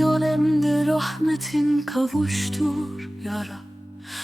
Yol alemde rahmetin kavuştur yara.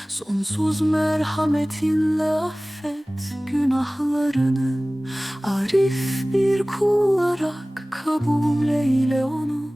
Sonsuz merhametinle affet günahlarını. Arif bir kul olarak kabul eyle onu.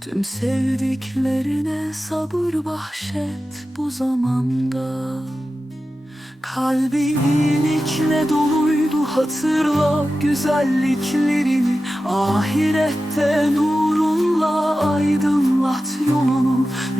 Tüm sevdiklerine sabır bahşet bu zamanda. Kalbi iyilikle doluydu hatırla güzelliklerini. Ahirette nurunla ay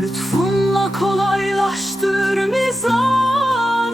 Lütfunla kolaylaştır mizanını.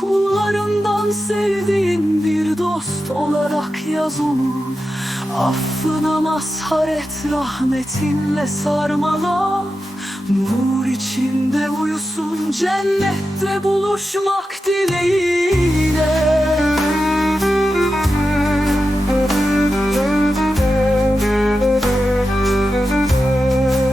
Kullarından sevdiğin bir dost olarak yaz onu. Affına mazhar et rahmetinle sarmala. Nur içinde uyusun cennette buluşmak dileğiyle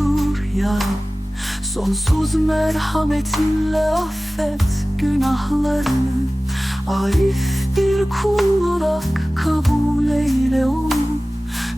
kavuştur ya. Sonsuz merhametinle affet günahlarını Arif bir kul olarak kabul eyle onu.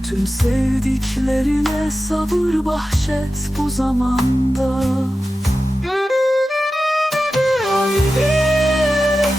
Tüm sevdiklerine sabır bahşet bu zamanda.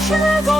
Kalbilikle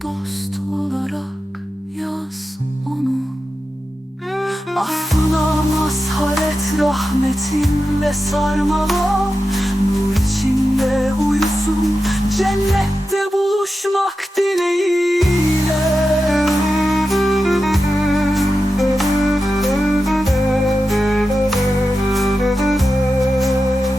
dost olarak yaz onu. Affına mazhar et rahmetinle sarmala